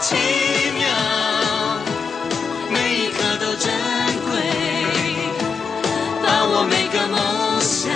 奇妙，每一刻都珍贵，把我每个梦想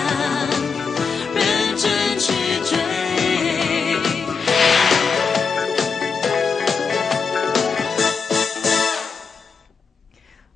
认真去追。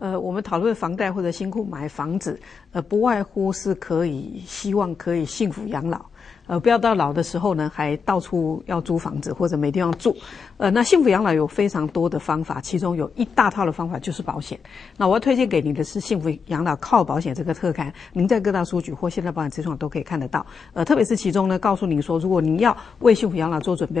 呃，我们讨论房贷或者辛苦买房子，呃，不外乎是可以希望可以幸福养老。呃，不要到老的时候呢，还到处要租房子或者没地方住。呃，那幸福养老有非常多的方法，其中有一大套的方法就是保险。那我要推荐给你的是《幸福养老靠保险》这个特刊，您在各大书局或现在保险咨询网都可以看得到。呃，特别是其中呢，告诉您说，如果您要为幸福养老做准备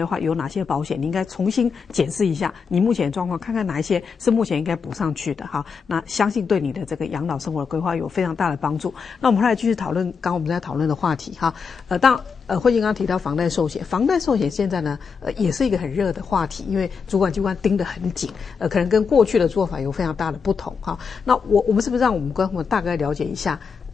的话，有哪些保险，你应该重新检视一下你目前的状况，看看哪一些是目前应该补上去的。哈，那相信对你的这个养老生活的规划有非常大的帮助。那我们后来继续讨论刚刚我们在讨论的话题哈。呃，当呃，慧静刚刚提到房贷寿险，房贷寿险现在呢，呃，也是一个很热的话题，因为主管机关盯得很紧，呃，可能跟过去的做法有非常大的不同哈。那我我们是不是让我们观众大概了解一下，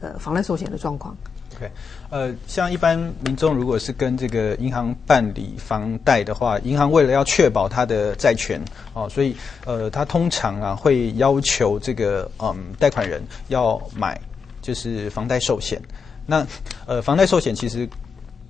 呃，房贷寿险的状况？OK，呃，像一般民众如果是跟这个银行办理房贷的话，银行为了要确保他的债权哦，所以呃，他通常啊会要求这个嗯贷款人要买就是房贷寿险。那呃，房贷寿险其实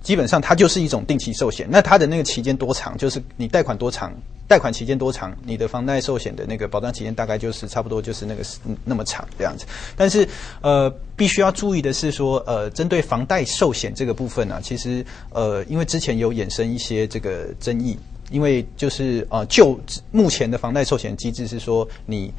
基本上它就是一种定期寿险，那它的那个期间多长，就是你贷款多长，贷款期间多长，你的房贷寿险的那个保障期间大概就是差不多就是那个那么长这样子。但是呃，必须要注意的是说，呃，针对房贷寿险这个部分呢、其实呃，因为之前有衍生一些这个争议，因为就是呃，就目前的房贷寿险机制是说，你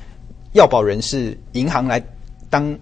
要保人是银行来当。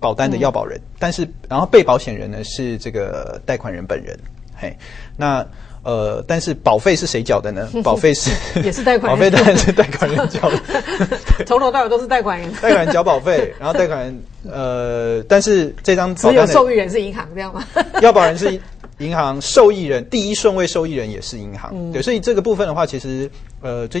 保单的要保人，嗯、但是然后被保险人呢是这个贷款人本人，嘿，那呃，但是保费是谁缴的呢？保费是 也是贷款人，保费当然是贷款人缴的，从头到尾都是贷款人，贷款人缴保费，然后贷款人呃，但是这张只有受益人是银行，这样吗？要保人是银行，受益人第一顺位受益人也是银行，嗯、对，所以这个部分的话，其实呃最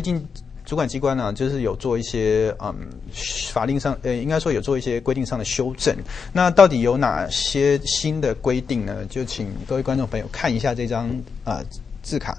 近。主管机关呢、就是有做一些嗯法令上，呃，应该说有做一些规定上的修正。那到底有哪些新的规定呢？就请各位观众朋友看一下这张啊、字卡。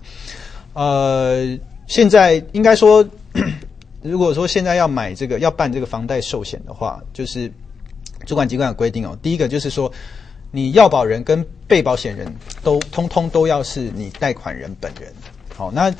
呃，现在应该说，如果说现在要买这个要办这个房贷寿险的话，就是主管机关有规定哦。第一个就是说，你要保人跟被保险人都通通都要是你贷款人本人。好，那。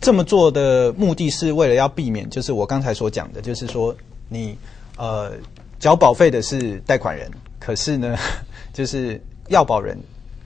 这么做的目的是为了要避免，就是我刚才所讲的，就是说你呃缴保费的是贷款人，可是呢，就是要保人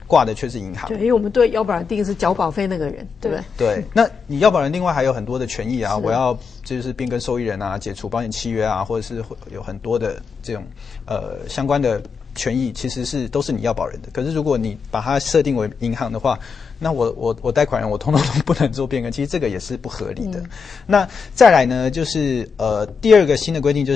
挂的却是银行。对，因为我们对要保人定义是缴保费那个人，对不对？对，那你要保人另外还有很多的权益啊，我要就是变更受益人啊，解除保险契约啊，或者是有很多的这种呃相关的权益，其实是都是你要保人的。可是如果你把它设定为银行的话，那我我我贷款人我通通都不能做变更，其实这个也是不合理的。嗯、那再来呢，就是呃第二个新的规定就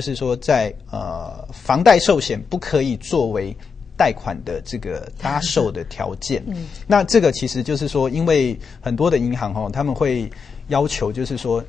是说在，呃房贷寿险不可以作为贷款的这个搭售的条件。嗯、那这个其实就是说，因为很多的银行哦，他们会要求就是说，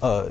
呃，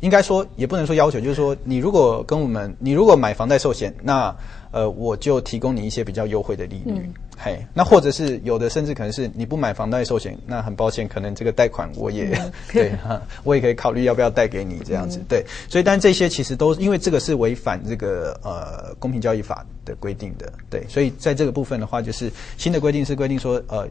应该说也不能说要求，就是说你如果跟我们，你如果买房贷寿险，那呃我就提供你一些比较优惠的利率。嗯嘿，那或者是有的，甚至可能是你不买房贷寿险，那很抱歉，可能这个贷款我也、嗯、对哈，我也可以考虑要不要贷给你这样子。嗯、对，所以但这些其实都因为这个是违反这个呃公平交易法的规定的，对，所以在这个部分的话，就是新的规定是规定说，呃，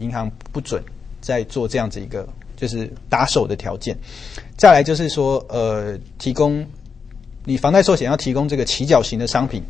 银行不准再做这样子一个就是打手的条件。再来就是说，呃，提供你房贷寿险要提供这个起缴型的商品。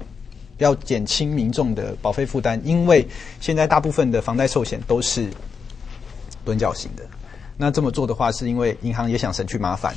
要减轻民众的保费负担，因为现在大部分的房贷寿险都是趸缴型的。那这么做的话，是因为银行也想省去麻烦。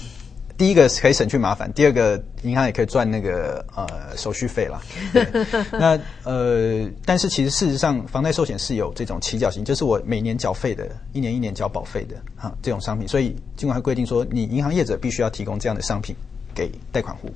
第一个可以省去麻烦，第二个银行也可以赚那个呃手续费啦。那呃，但是其实事实上，房贷寿险是有这种起缴型，就是我每年缴费的，一年一年缴保费的哈这种商品。所以尽管会规定说，你银行业者必须要提供这样的商品给贷款户。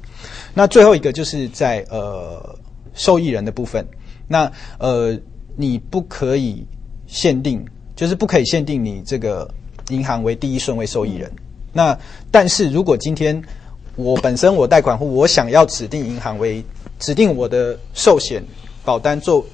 那最后一个就是在呃。受益人的部分，那呃，你不可以限定，就是不可以限定你这个银行为第一顺位受益人。那但是如果今天我本身我贷款户，我想要指定银行为指定我的寿险保单做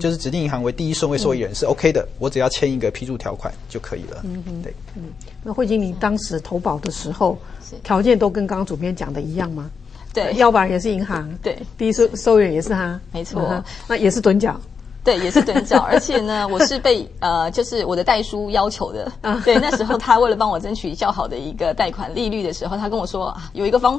就是指定银行为第一顺位受益人是 OK 的，我只要签一个批注条款就可以了。嗯对。嗯那慧晶，你当时投保的时候，条件都跟刚刚主编讲的一样吗？对，要不然也是银行，对，第一收收益人也是他，没错嗯那也是趸缴。对，也是趸缴，而且呢，我是被呃，就是我的代书要求的。啊对，那时候他为了帮我争取较好的一个贷款利率的时候，他跟我说啊，有一个方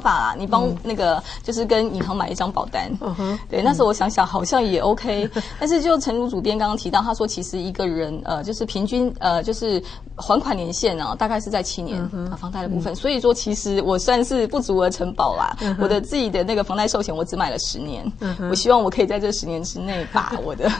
法啊，你帮那个、就是跟银行买一张保单。嗯哼。对，那时候我想想好像也 OK，但是就陈如主编刚刚提到，他说其实一个人呃，就是平均呃，就是还款年限呢、大概是在七年、啊房贷的部分，所以说其实我算是不足额承保啦。我的自己的那个房贷寿险我只买了十年，我希望我可以在这十年之内把我的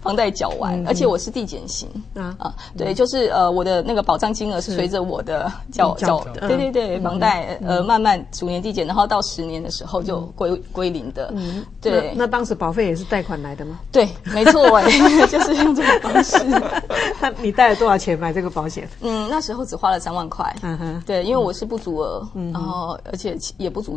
房贷缴完，而且我是递减型啊啊，对，就是呃我的那个保障金额是随着我的缴缴对对对，房贷呃慢慢逐年递减，然后到十年的时候就归归零的，对那那当时保费也是贷款来的吗？对，没错哎，就是用这个方式。那你贷了多少钱买这个保险？嗯，那时候只花了三万块。嗯哼对，因为我是不足额，然后而且也不足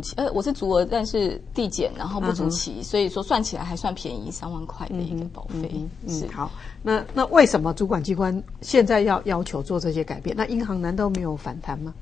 期，呃，我是足额，但是递减，然后不足期，所以说算起来还算便宜，三万块的一个保费。是嗯，好，那那为什么主管机关现在要要求做这些改变？那银行难道没有反弹吗？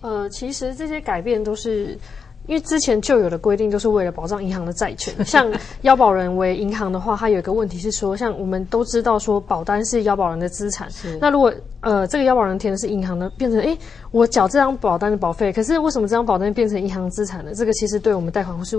呃，其实这些改变都是。因为之前就有的规定就是为了保障银行的债权，像腰保人为银行的话，它有一个问题是说，像我们都知道说保单是腰保人的资产，那如果呃这个腰保人填的是银行的，变成诶我缴这张保单的保费，可是为什么这张保单变成银行资产呢？这个其实对我们贷款户是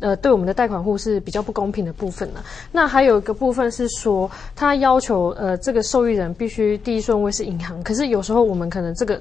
呃对我们的贷款户是比较不公平的部分呢。那还有一个部分是说，他要求呃这个受益人必须第一顺位是银行，可是有时候我们可能这个。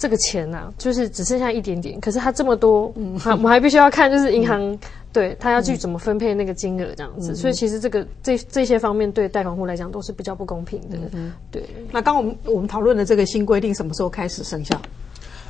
这个钱呐、就是只剩下一点点，可是他这么多，嗯，还 我们还必须要看，就是银行、对他要去怎么分配那个金额这样子，所以其实这个这这些方面对贷款户来讲都是比较不公平的，嗯对。那刚我们我们讨论的这个新规定什么时候开始生效？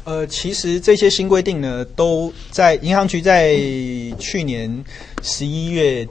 呃，其实这些新规定呢，都在银行局在去年十一月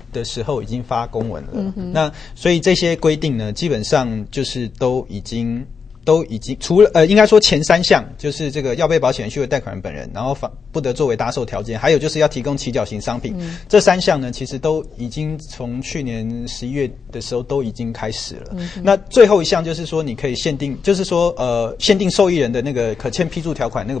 的时候已经发公文了。那所以这些规定呢，基本上就是都已经。都已经除了呃，应该说前三项就是这个要被保险人须为贷款人本人，然后法不得作为搭售条件，还有就是要提供起缴型商品。这三项呢，其实都已经从去年十一月的时候都已经开始了。那最后一项就是说，你可以限定，就是说呃，限定受益人的那个可签批注条款那个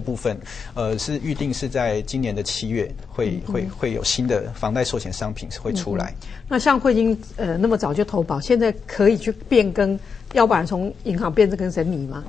部分，呃，是预定是在今年的七月会会会有新的房贷寿险商品是会出来。那像慧晶呃那么早就投保，现在可以去变更，要不然从银行变成成你吗？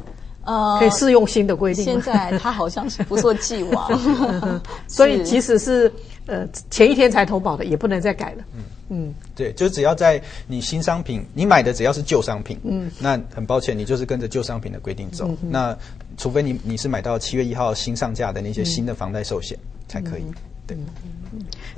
呃可以适用新的规定吗？现在他好像是不做既往，所以即使是呃前一天才投保的，也不能再改了。嗯对，就只要在你新商品，你买的只要是旧商品，嗯，那很抱歉，你就是跟着旧商品的规定走。那除非你你是买到七月一号新上架的那些新的房贷寿险才可以。对，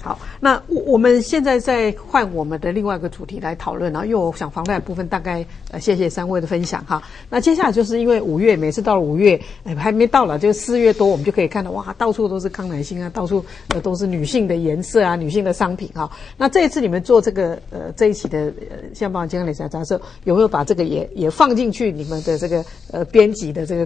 好，那我我们现在再换我们的另外一个主题来讨论，然后因为我想房贷部分大概呃谢谢三位的分享哈。那接下来就是因为五月每次到了五月，哎还没到了，就四月多我们就可以看到哇，到处都是康乃馨啊，到处呃都是女性的颜色啊，女性的商品哈。那这一次你们做这个呃这一期的呃像保险健康理财杂志，有没有把这个也也放进去你们的这个呃编辑的这个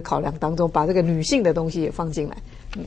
考量当中，把这个女性的东西也放进来？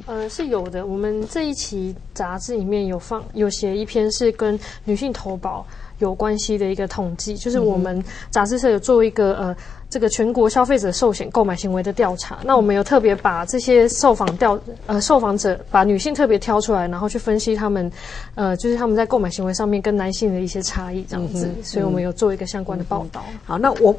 呃，是有的。我们这一期杂志里面有放有写一篇是跟女性投保有关系的一个统计，就是我们杂志社有做一个呃这个全国消费者寿险购买行为的调查。那我们有特别把这些受访调呃受访者把女性特别挑出来，然后去分析他们呃就是他们在购买行为上面跟男性的一些差异这样子。所以我们有做一个相关的报道。好，那我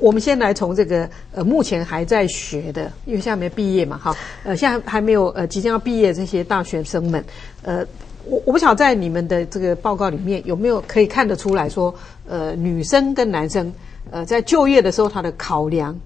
我们先来从这个呃目前还在学的，因为现在没毕业嘛，哈，呃现在还没有呃即将要毕业的这些大学生们，呃，我我不晓得在你们的这个报告里面有没有可以看得出来说，呃，女生跟男生呃在就业的时候他的考量。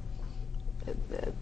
呃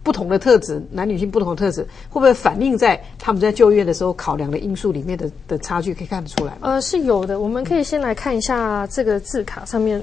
不同的特质，男女性不同的特质，会不会反映在他们在就业的时候考量的因素里面的的差距，可以看得出来吗？呃，是有的。我们可以先来看一下这个字卡上面，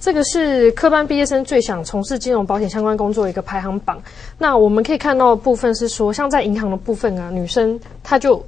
这个是科班毕业生最想从事金融保险相关工作的一个排行榜。那我们可以看到的部分是说，像在银行的部分啊，女生她就。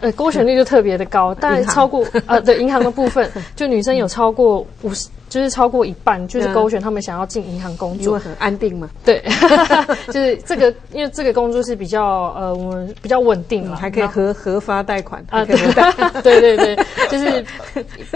呃，勾选率就特别的高，大概超过呃，对银行的部分，就女生有超过五十就是超过一半就是勾选他们想要进银行工作因为。很安定嘛，对，就是这个，因为这个工作是比较呃，我们比较稳定嘛，还可以然后核核发贷款，啊。对 对对，就是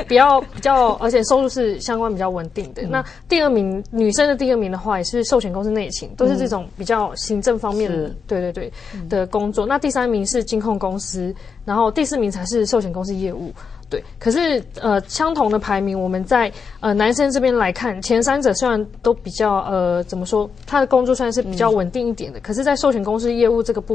比较 比较，而且收入是相关比较稳定的。那第二名女生的第二名的话，也是寿险公司内勤，都是这种比较行政方面的是，对对对的工作。那第三名是金控公司，然后第四名才是寿险公司业务。对，可是呃，相同的排名，我们在呃男生这边来看，前三者虽然都比较呃怎么说，他的工作算是比较稳定一点的，可是，在寿险公司业务这个部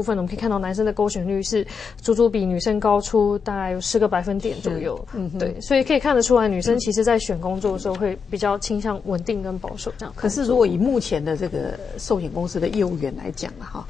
分，我们可以看到男生的勾选率是足足比女生高出大概有十个百分点左右。嗯，对，所以可以看得出来，女生其实在选工作的时候会比较倾向稳定跟保守这样。可是如果以目前的这个寿险公司的业务员来讲了哈，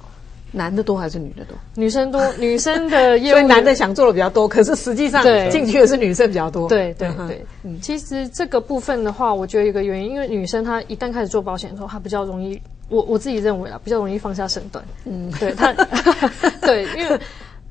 男的多还是女的多？女生多，女生的业务所以男的想做的比较多，可是实际上对进去的是女生比较多。对对对嗯，其实这个部分的话，我觉得有一个原因，因为女生她一旦开始做保险的时候，她比较容易，我我自己认为啊，比较容易放下身段。嗯，对她，对，因为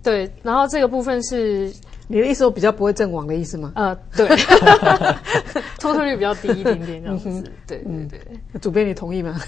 对，然后这个部分是你的意思我比较不会阵亡的意思吗？呃，对，脱退率比较低一点点这样子。对对对，主编，你同意吗？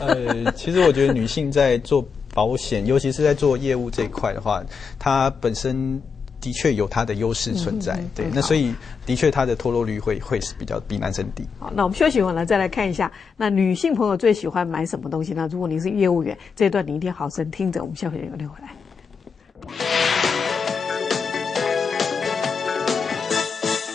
呃，其实我觉得女性在做保险，尤其是在做业务这一块的话，它本身的确有它的优势存在。对，那所以的确它的脱落率会会是比较比男生低。好，那我们休息完了再来看一下，那女性朋友最喜欢买什么东西呢？如果您是业务员，这一段你一定要好生听着，我们下回有聊回来。